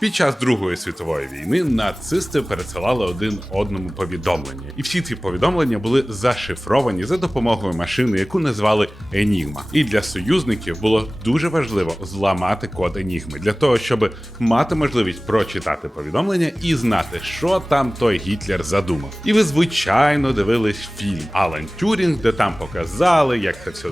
Під час Другої світової війни нацисти пересилали один одному повідомлення, і всі ці повідомлення були зашифровані за допомогою машини, яку назвали Енігма. І для союзників було дуже важливо зламати код Енігми для того, щоб мати можливість прочитати повідомлення і знати, що там той Гітлер задумав. І ви звичайно дивились фільм Алан Тюрінг, де там показали, як це все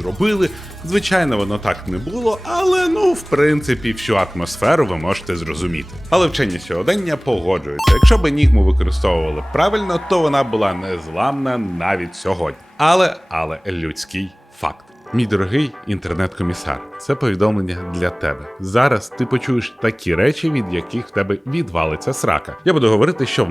зробили. Звичайно, воно так не було, але ну в принципі всю атмосферу ви можете зрозуміти. Але вчені сьогодення погоджуються. Якщо б Енігму використовували правильно, то вона була незламна навіть сьогодні. Але але людський факт. Мій дорогий інтернет-комісар, це повідомлення для тебе. Зараз ти почуєш такі речі, від яких в тебе відвалиться срака. Я буду говорити, що в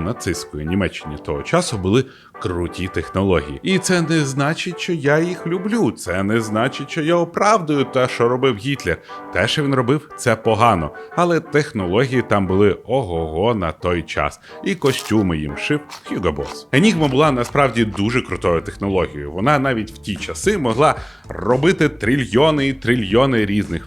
нацистської Німеччині того часу були круті технології. І це не значить, що я їх люблю. Це не значить, що я оправдую те, що робив Гітлер. Те, що він робив, це погано. Але технології там були ого-го на той час. І костюми їм шив Hugo Boss. Енігма була насправді дуже крутою технологією. Вона навіть в ті часи могла робити трильйони і трильйони різних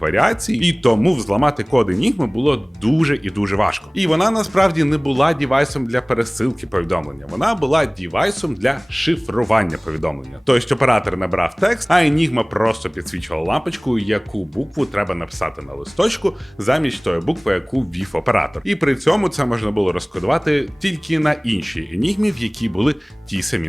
варіацій, і тому взламати код Енігми було дуже і дуже важко. І вона насправді не була дівайсом для пересилки повідомлення. Вона була дівайсом для шифрування повідомлення. Тобто оператор набрав текст, а Енігма просто підсвічувала лампочку, яку букву треба написати на листочку замість тої букви, яку ввів оператор. І при цьому це можна було розкодувати тільки на інші енігмі, в які були ті самі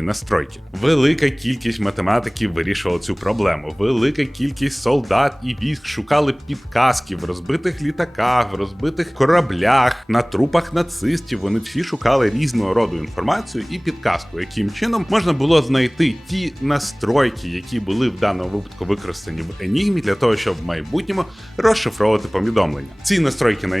настройки. Велика кількість математиків вирішувала цю проблему. Велика кількість солдат і військ шукали підказки в розбитих літаках, в розбитих кораблях, на трупах нацистів. Вони всі шукали різного роду інформацію і підказку, яким чином можна було знайти ті настройки, які були в даному випадку використані в Енігмі, для того, щоб в майбутньому розшифровувати повідомлення. Ці настройки на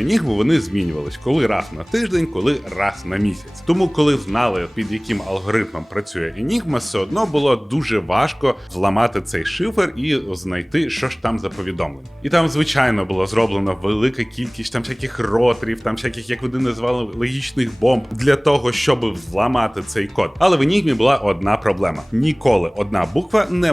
Енігму вони змінювались коли раз на тиждень, коли раз на місяць. Тому, коли знали, під яким алгоритмом працює Енігма, все одно було дуже важко зламати цей шифр і знайти, що ж там за повідомлення. І там, звичайно, було зроблено велика кількість там всяких роторів, там всяких, як вони назвали, логічних бомб для того, щоб взламати цей код. Але в Енігмі була одна проблема: ніколи одна буква не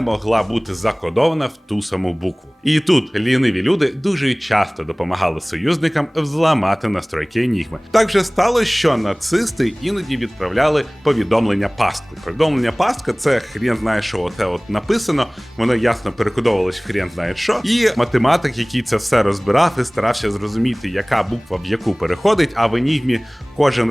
могла бути закодована в ту саму букву. І тут ліниві люди дуже часто допомагали союзникам взламати настройки Енігми. Так же стало, що нацисти іноді відправляли повідомлення пастку. Повідомлення пастка це хрен знає, що оте от написано, воно ясно перекодовувалось хрен знає що. І математик, який це все розбирав і старався зрозуміти, яка буква в яку переходить, а в Енігмі кожен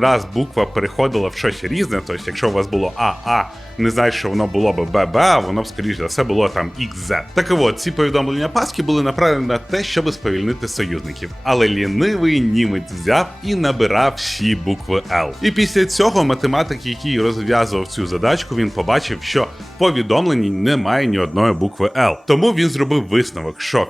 раз буква переходила в щось різне. Тобто, якщо у вас було АА, не знаєш, що воно було б ББ, а воно б, скоріш за все, було там XZ. Так от, ці повідомлення Пасхи були направлені на те, щоб сповільнити союзників. Але лінивий німець взяв і набирав всі букви L. І після цього математик, який розв'язував цю задачку, він побачив, що в повідомленні немає ні одної букви L. Тому він зробив висновок, що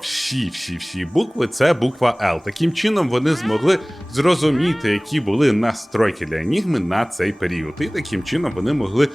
всі, всі, всі букви це буква L. Таким чином вони змогли зрозуміти, які були настройки для енігми на цей період. І таким чином вони могли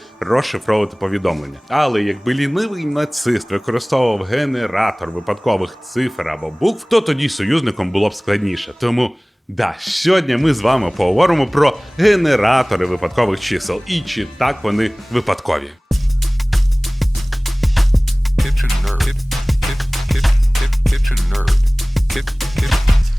розшифровувати повідомлення. Але якби лінивий нацист використовував генератор випадкових цифр або букв, то тоді союзником було б складніше. Тому. Да, сьогодні ми з вами поговоримо про генератори випадкових чисел і чи так вони випадкові.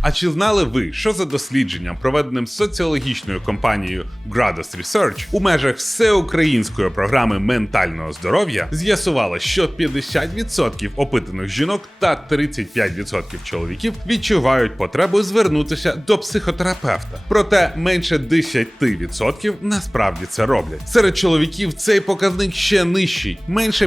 А чи знали ви, що за дослідженням, проведеним соціологічною компанією Gradus Research у межах всеукраїнської програми ментального здоров'я з'ясувало, що 50% опитаних жінок та 35% чоловіків відчувають потребу звернутися до психотерапевта. Проте менше 10% насправді це роблять. Серед чоловіків цей показник ще нижчий, менше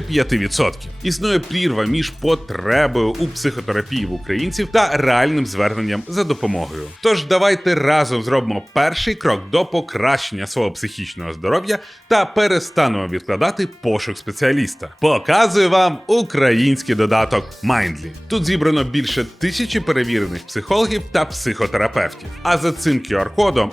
5%. Існує прірва між потребою у психотерапії в українців та реальним зверненням за допомогою. Тож давайте разом зробимо перший крок до покращення свого психічного здоров'я та перестанемо відкладати пошук спеціаліста. Показую вам український додаток Mindly. Тут зібрано більше тисячі перевірених психологів та психотерапевтів. А за цим QR-кодом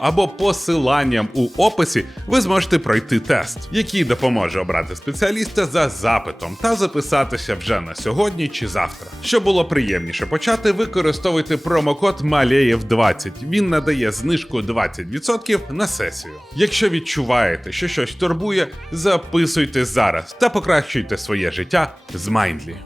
або посиланням у описі ви зможете пройти тест, який допоможе обрати спеціаліста за запитом та записатися вже на сьогодні чи завтра. Щоб було приємніше почати, використовуйте промокод Малеєв 20. Він надає знижку 20% на сесію. Якщо відчуваєте, що щось турбує, записуйте зараз та покращуйте своє життя з Mindly.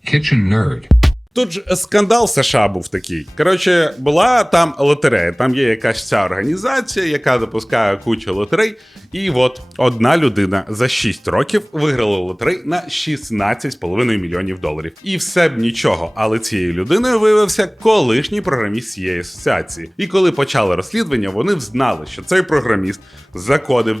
Kitchen nerd. Тут ж скандал США був такий. Коротше, була там лотерея. Там є якась ця організація, яка запускає кучу лотерей. І от одна людина за 6 років виграла лотерей на 16,5 мільйонів доларів. І все б нічого. Але цією людиною виявився колишній програміст цієї асоціації. І коли почали розслідування, вони взнали, що цей програміст закодив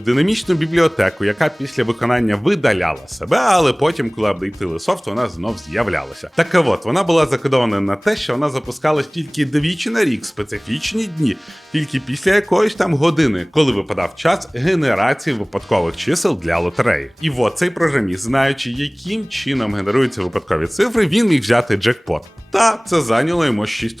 динамічну бібліотеку, яка після виконання видаляла себе, але потім, коли апдейтили софт, вона знов з'являлася. Так от вона була закодована на те, що вона запускалась тільки двічі на рік, специфічні дні, тільки після якоїсь там години, коли випадав час генерації випадкових чисел для лотереї. І от цей програміст, знаючи, яким чином генеруються випадкові цифри, він міг взяти джекпот. Та це зайняло йому 6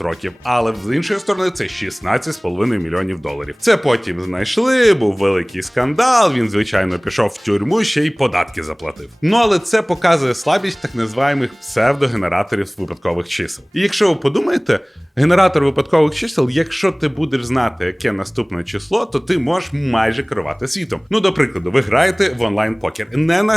років, але з іншої сторони це 16,5 мільйонів доларів. Це потім знайшли, був великий скандал. Він, звичайно, пішов в тюрму, ще й податки заплатив. Ну але це показує слабість так називаємих псевдогенераторів випадкових чисел. І якщо ви подумаєте, генератор випадкових чисел, якщо ти будеш знати, яке наступне число, то ти можеш майже керувати світом. Ну, до прикладу, ви граєте в онлайн покер не на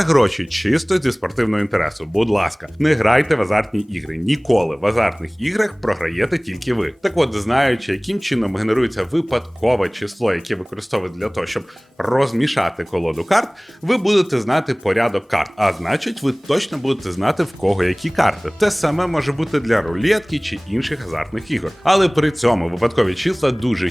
гроші, чисто зі спортивного інтересу. Будь ласка, не грайте в азартні ігри. Ніколи в азартних іграх програєте тільки ви. Так от, знаючи, яким чином генерується випадкове число, яке використовують для того, щоб розмішати колоду карт, ви будете знати порядок карт. А значить, ви точно будете знати в кого які карти. Те саме може бути для рулетки чи інших азартних ігор. Але при цьому випадкові числа дуже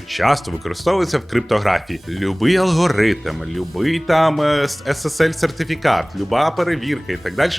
часто використовуються в криптографії. Любий алгоритм, любий там SSL сертифікат, люба перевірка і так далі.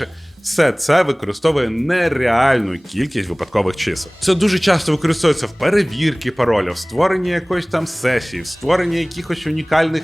Все це використовує нереальну кількість випадкових чисел. Це дуже часто використовується в перевірки пароля, в створенні якоїсь там сесії, в створенні якихось унікальних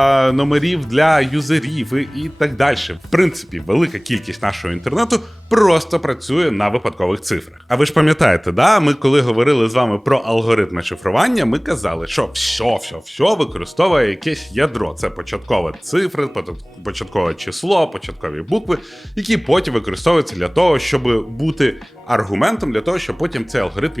номерів для юзерів і, так далі. В принципі, велика кількість нашого інтернету просто працює на випадкових цифрах. А ви ж пам'ятаєте, да? Ми коли говорили з вами про алгоритми шифрування, ми казали, що все, все, все використовує якесь ядро. Це початкове цифри, почат- початкове число, початкові букви, які потім використовуються для того, щоб бути аргументом для того, щоб потім цей алгоритм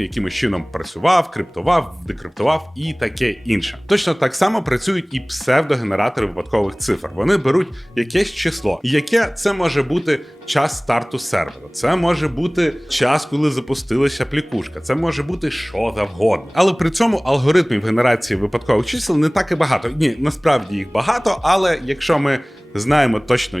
якимось чином працював, криптував, декриптував і таке інше. Точно так само працюють і псевдогенератори випадкових цифр. Вони беруть якесь число, яке це може бути час старту сервера, це може бути час, коли запустилася плікушка, це може бути що завгодно. Але при цьому алгоритмів генерації випадкових чисел не так і багато. Ні, насправді їх багато, але якщо ми знаємо точно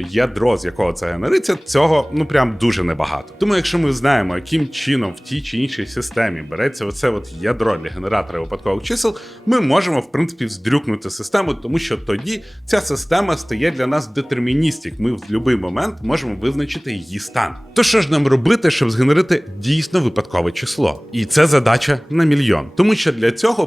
ядро, з якого це генериться, цього ну прям дуже небагато. Тому, якщо ми знаємо, яким чином в тій чи іншій системі береться оце от ядро для генератора випадкових чисел, ми можемо в принципі вздрюкнути систему, тому що тоді ця система стає для нас детерміністик. Ми в будь-який момент можемо визначити її стан. То що ж нам робити, щоб згенерити дійсно випадкове число? І це задача на мільйон, тому що для цього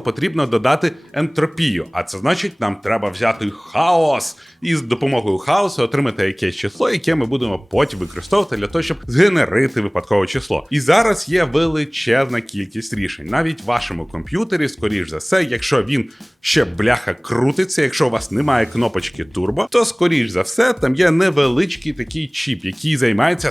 потрібно додати ентропію, а це значить, нам треба взяти хаос і з допомогою хаосу отримати якесь число, яке ми будемо потім використовувати для того, щоб згенерити випадкове число. І зараз є величезна кількість рішень. Навіть в вашому комп'ютері, скоріш за все, якщо він ще бляха крутиться, якщо у вас немає кнопочки турбо, то скоріш за все там є невеличкий такий чіп, який займається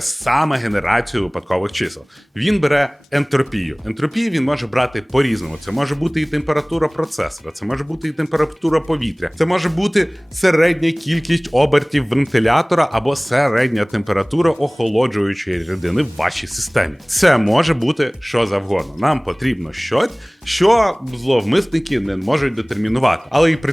саме генерацією випадкових чисел. Він бере ентропію. Ентропію він може брати по-різному. Це може бути і температура процесора, це може бути і температура повітря, це може бути середня кількість обертів вентилятора або середня температура охолоджуючої рідини в вашій системі. Це може бути що завгодно. Нам потрібно щось, що зловмисники не можуть детермінувати. Але і при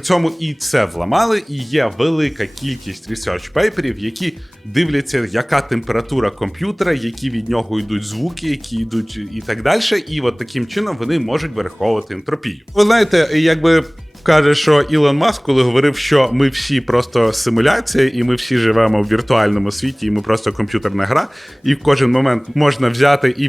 цьому і це зламали, і є велика кількість research пейперів, які дивляться, яка температура комп'ютера, які від нього йдуть звуки, які йдуть і так далі. І от таким чином вони можуть вираховувати ентропію. Ви знаєте, якби. Каже, що Ілон Маск, коли говорив, що ми всі просто симуляція, і ми всі живемо в віртуальному світі, і ми просто комп'ютерна гра, і в кожен момент можна взяти і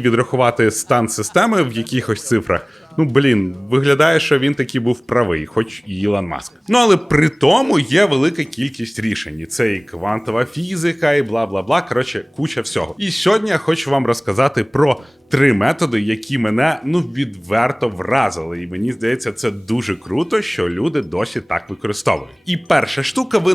відрахувати стан системи в якихось цифрах. Ну блін, виглядає, що він таки був правий, хоч і Ілон Маск. Ну але при тому є велика кількість рішень. Це і квантова фізика, і бла бла бла. Коротше, куча всього. І сьогодні я хочу вам розказати про три методи, які мене ну відверто вразили. І мені здається, це дуже круто, що люди досі так використовують. І перша штука, ви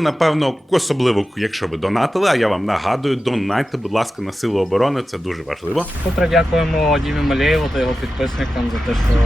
напевно, особливо, якщо ви донатили, а я вам нагадую, донатьте, будь ласка, на силу оборони, це дуже важливо. Вкотре дякуємо Дімі Малєєву та його підписникам за те, що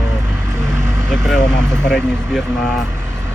закрили нам попередній збір на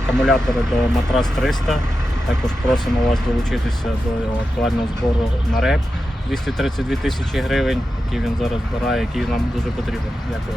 акумулятори до Матрас 300. Також просимо вас долучитися до його актуального збору на реп. 232 тисячі гривень, які він зараз збирає, який нам дуже потрібен. Дякую.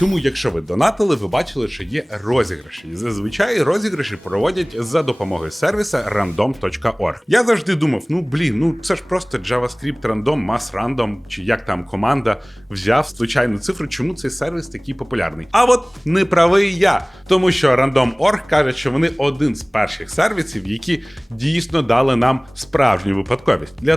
Тому, якщо ви донатили, ви бачили, що є розіграші. І зазвичай розіграші проводять за допомогою сервіса random.org. Я завжди думав: ну блін, ну це ж просто JavaScript random, mass random, чи як там команда взяв случайну цифру. Чому цей сервіс такий популярний? А от не правий я, тому що random.org каже, що вони один з перших сервісів, які дійсно дали нам справжню випадковість. Для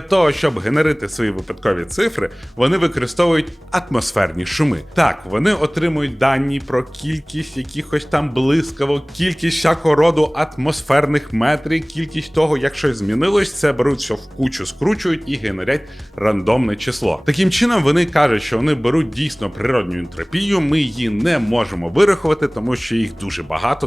того, щоб генерити свої випадкові цифри, вони використовують атмосферні шуми. Так, вони отримують дані про кількість якихось там блискавок, кількість всякого роду атмосферних метрів, кількість того, як щось змінилось, це беруть все в кучу, скручують і генерять рандомне число. Таким чином вони кажуть, що вони беруть дійсно природню ентропію. Ми її не можемо вирахувати, тому що їх дуже багато,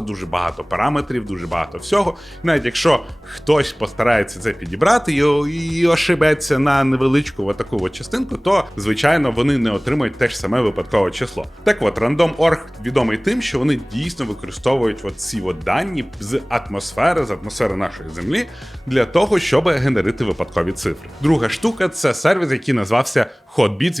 дуже багато параметрів, дуже багато всього. Навіть якщо хтось постарається це підібрати і, ошибеться на невеличку таку частинку, то звичайно вони не отримують те ж саме випадкове число. Так от Random.org відомий тим, що вони дійсно використовують от ці от дані з атмосфери, з атмосфери нашої землі для того, щоб генерити випадкові цифри. Друга штука це сервіс, який назвався Hotbits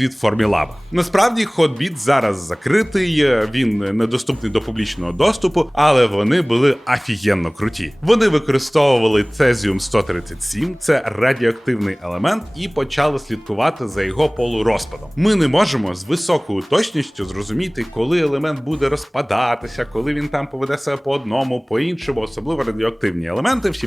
від Formulab. Насправді Hotbits зараз закритий, е, він недоступний до публічного доступу, але вони були офігенно круті. Вони використовували цезіум 137, це радіоактивний елемент, і почали слідкувати за його полурозпадом. Ми не можемо з високою точністю зрозуміти, коли елемент буде розпадатися, коли він там поведе себе по одному, по іншому, особливо радіоактивні елементи. Всі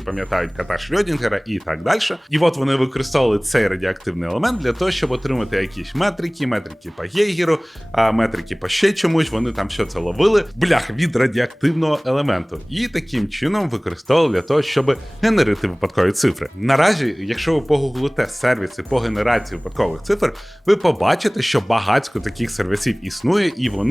пам'ятають кота Шрёдінгера і так далі. І от вони використовували цей радіоактивний елемент для того, щоб отримати якісь метрики, метрики по Гейгеру, а метрики по ще чомусь. Вони там все це ловили. Блях від радіоактивного елементу. І таким чином використовували для того, щоб генерити випадкові цифри. Наразі, якщо ви погуглите сервіси по генерації випадкових цифр, ви побачите, що багатько таких сервісів існує, і вони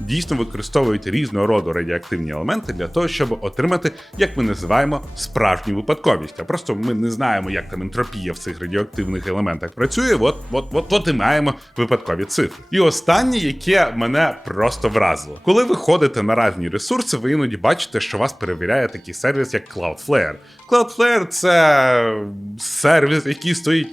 дійсно використовують різного роду радіоактивні елементи для того, щоб отримати, як ми називаємо, справжню випадковість. А просто ми не знаємо, як там ентропія в цих радіоактивних елементах працює. От, от, от, от і маємо випадкові цифри. І останнє, яке мене просто вразило, коли ви ходите на різні ресурси, ви іноді бачите, що вас перевіряє такий сервіс, як Cloudflare. Cloudflare це сервіс, який стоїть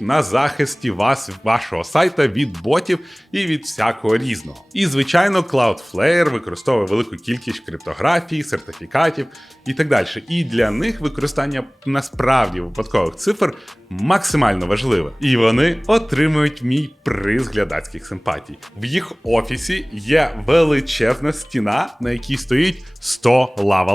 на захисті вас, вашого сайта від ботів і від всякого різного. І звичайно, Cloudflare використовує велику кількість криптографії, сертифікатів і так далі. І для них використання насправді випадкових цифр максимально важливе. І вони отримують мій приз глядацьких симпатій. В їх офісі є величезна стіна, на якій стоїть 100 лава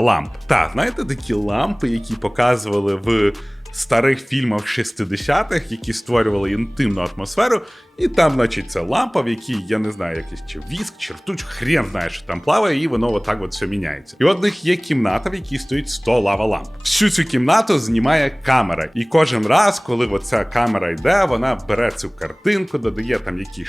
ламп. Та знаєте такі лампи, які показували в старих фільмах 60-х, які створювали інтимну атмосферу. І там, значить, це лампа, в якій я не знаю, якийсь чи віск, чи ртуть, хрен знає, що там плаває, і воно отак от все міняється. І от в них є кімната, в якій стоїть 100 лава ламп. Всю цю кімнату знімає камера. І кожен раз, коли оця камера йде, вона бере цю картинку, додає там якісь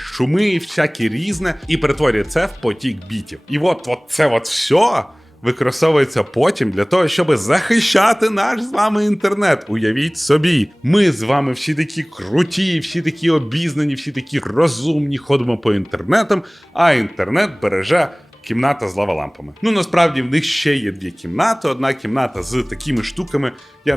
шуми, всякі різне, і перетворює це в потік бітів. І от, от це от все використовується потім для того, щоб захищати наш з вами інтернет. Уявіть собі, ми з вами всі такі круті, всі такі обізнані, всі такі розумні, ходимо по інтернетам, а інтернет береже. Кімната з лавалампами. Ну насправді в них ще є дві кімнати. Одна кімната з такими штуками. Я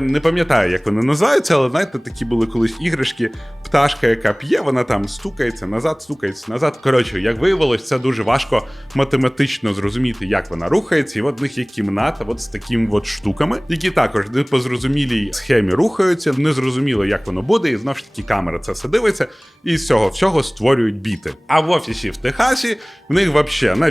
не пам'ятаю, як вони називаються, але знаєте, такі були колись іграшки. Пташка, яка п'є, вона там стукається назад, стукається назад. Коротше, як виявилось, це дуже важко математично зрозуміти, як вона рухається. І от в них є кімната, от з такими от штуками, які також не по зрозумілій схемі рухаються, не зрозуміло, як воно буде, і знову ж таки камера це все дивиться, і з цього всього створюють біти. А в офісі в Техасі в них взагалі на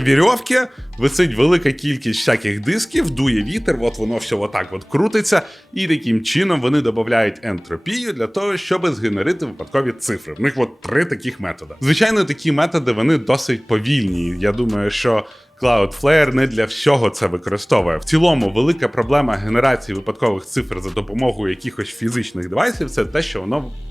вірьовці висить велика кількість всяких дисків, дує вітер, от воно все отак от крутиться, і таким чином вони додають ентропію для того, щоб згенерити випадкові цифри. В них от три таких методи. Звичайно, такі методи вони досить повільні. Я думаю, що. Cloudflare не для всього це використовує. В цілому, велика проблема генерації випадкових цифр за допомогою якихось фізичних девайсів це те, що воно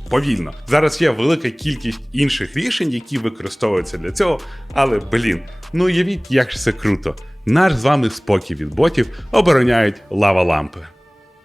повільно. Зараз є велика кількість інших рішень, які використовуються для цього. Але блін, ну уявіть, як ж це круто. Наш з вами спокій від ботів обороняють лава лампи.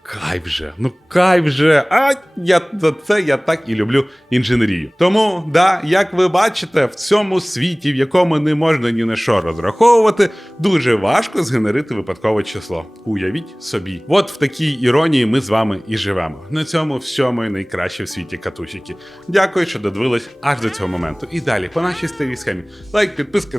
Кайф же, ну кайф же. А я за це я так і люблю інженерію. Тому, да, як ви бачите, в цьому світі, в якому не можна ні на що розраховувати, дуже важко згенерити випадкове число. Уявіть собі. От в такій іронії ми з вами і живемо. На цьому всьому найкраще в світі катусіки. Дякую, що додивились аж до цього моменту. І далі по нашій старій схемі. Лайк, підписка,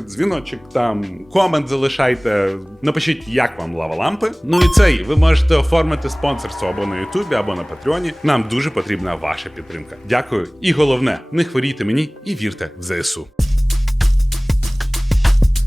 дзвіночок, там комент залишайте. Напишіть, як вам лава лампи. Ну і цей ви можете оформити спонсорство або на Ютубі, або на Патреоні. Нам дуже потрібна ваша підтримка. Дякую. І головне, не хворійте мені і вірте в ЗСУ.